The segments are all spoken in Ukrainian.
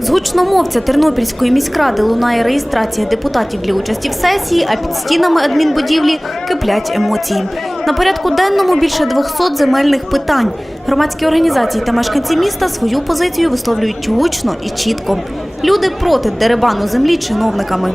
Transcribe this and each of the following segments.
З гучномовця Тернопільської міськради лунає реєстрація депутатів для участі в сесії, а під стінами адмінбудівлі киплять емоції. На порядку денному більше 200 земельних питань. Громадські організації та мешканці міста свою позицію висловлюють гучно і чітко. Люди проти деребану землі чиновниками.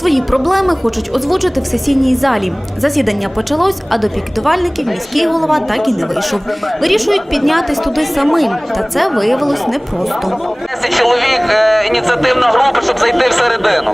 Свої проблеми хочуть озвучити в сесійній залі. Засідання почалось, а до пікетувальників міський голова так і не вийшов. Вирішують піднятись туди самим, та це виявилось непросто. 10 чоловік е, ініціативна група, щоб зайти всередину.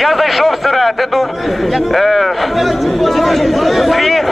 Я зайшов всередину. Е, дві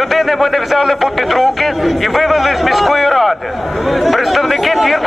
людини мене взяли попід руки і вивели з міської ради. Представники фірм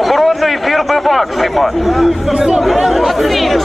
охоронної фірми Максима.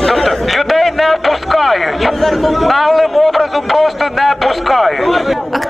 Тобто людей не пускають. Наглим образом просто не пускають.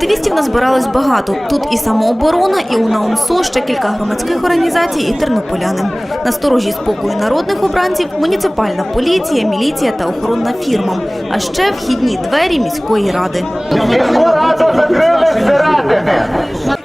Активістів назбиралось багато. Тут і самооборона, і УНАУНСО, ще кілька громадських організацій і тернополяни. На сторожі спокою народних обранців муніципальна поліція, міліція та охоронна фірма. А ще вхідні двері міської ради.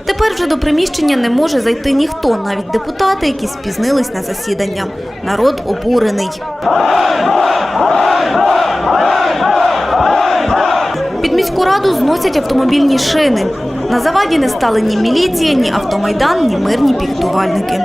Тепер вже до приміщення не може зайти ніхто, навіть депутати, які спізнились на засідання. Народ обурений. Під міську раду зносять автомобільні шини. На заваді не стали ні міліція, ні автомайдан, ні мирні піктувальники.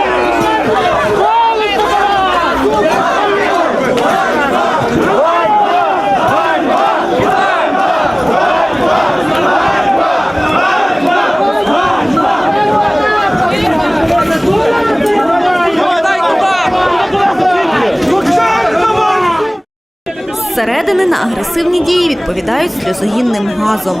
Зсередини на агресивні дії відповідають сльозогінним газом.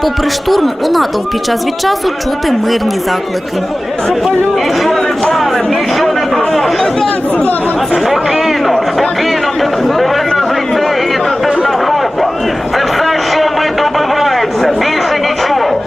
Попри штурм, у натовп під час від часу чути мирні заклики. Нічого не палим, нічого не порушуємо. Спокійно, спокійно повинна зайти ініціативна група. Це все, що ми добиваємося. Більше нічого.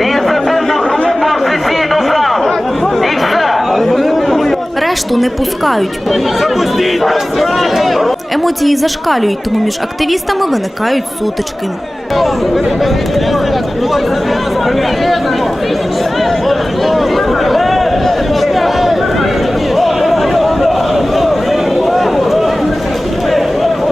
Ініціативна група в сесійну залу. І все. Решту не пускають. Емоції зашкалюють, тому між активістами виникають сутички.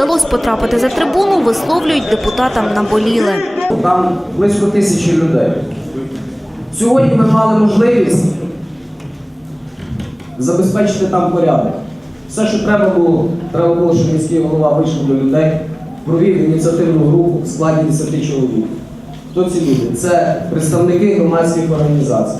Вдалося потрапити за трибуну, висловлюють депутатам наболіле. Там близько тисячі людей. Сьогодні ми мали можливість забезпечити там порядок. Все, що треба було, треба було, щоб міський голова вийшов до людей, провів ініціативну групу в складі 10 чоловік. Хто ці люди? Це представники громадських організацій.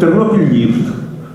Тернопіль ліфт,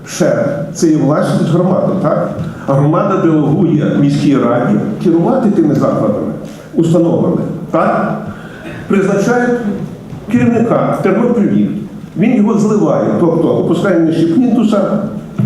ще це є власність громади, так? Громада делегує міській раді керувати тими закладами, установами, так? Призначають керівника Тернопіль ліфт. Він його зливає, тобто опускає нижче плінтуса,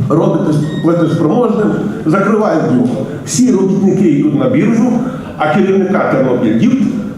робить платоспроможним, закриває його. Всі робітники йдуть на біржу, а керівника Тернопіль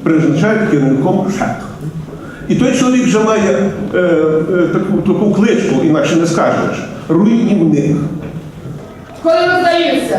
призначають керівником ШЕК. І той чоловік вже має е, е, таку, таку кличку, інакше не скажеш, руйнівник. Коли роздаються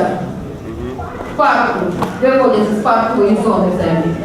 в парку, виводяться з паркової зони землі,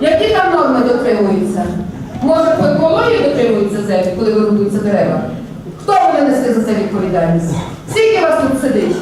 які там норми дотримуються? Може, по екології дотримуються землі, коли вирубуються дерева? Хто буде нести за це відповідальність? Скільки вас тут сидить?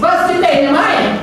Вас дітей немає?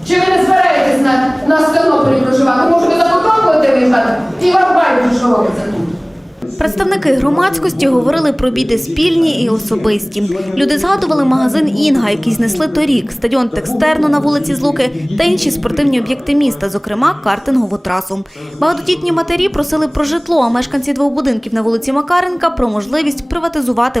Чи ви не збираєтесь на, на Тернополі проживати? Може, ви за Потоп будете виїжджати? І вам байдуже, що робиться тут? Представники громадськості говорили про біди спільні і особисті. Люди згадували магазин Інга, який знесли торік, стадіон Текстерно на вулиці Злуки та інші спортивні об'єкти міста, зокрема картингову трасу. Багатодітні матері просили про житло, а мешканці двох будинків на вулиці Макаренка про можливість приватизувати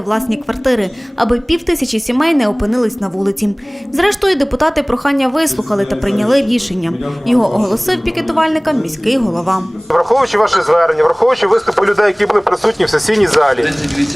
власні квартири, аби півтисячі сімей не опинились на вулиці. Зрештою, депутати прохання вислухали та прийняли рішення. Його оголосив пікетувальникам міський голова. Враховуючи ваше звернення, враховуючи виступи людей, які були присутні в сесійній залі,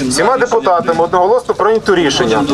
всіма депутатами одноголосно прийнято рішення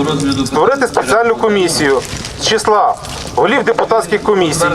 створити спеціальну комісію з числа голів депутатських комісій,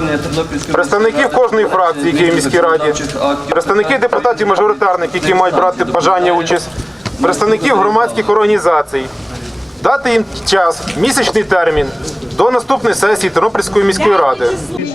представників кожної фракції, які є в міській раді, представників депутатів-мажоритарників, які мають брати бажання участь, представників громадських організацій, дати їм час, місячний термін до наступної сесії Тернопільської міської ради.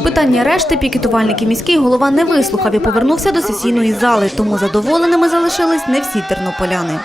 Питання решти пікетувальників міський голова не вислухав і повернувся до сесійної зали, тому задоволеними залишились не всі тернополяни.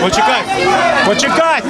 Почекай! Почекай!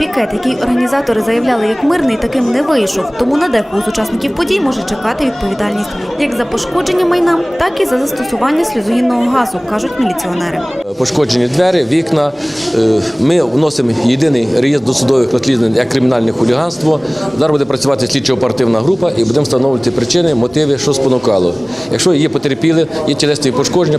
Пікет, який організатори заявляли як мирний, таким не вийшов. Тому на декого з учасників подій може чекати відповідальність як за пошкодження майна, так і за застосування сльозогінного газу, кажуть міліціонери. Пошкоджені двері, вікна. Е, Ми вносимо єдиний реєстр досудових розслідувань як кримінальне хуліганство. Зараз буде працювати слідчо-оперативна група і будемо встановлювати причини, мотиви, що спонукало. Якщо є потерпіли, є тілесні пошкодження,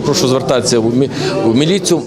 прошу звертатися в мі- в міліцію.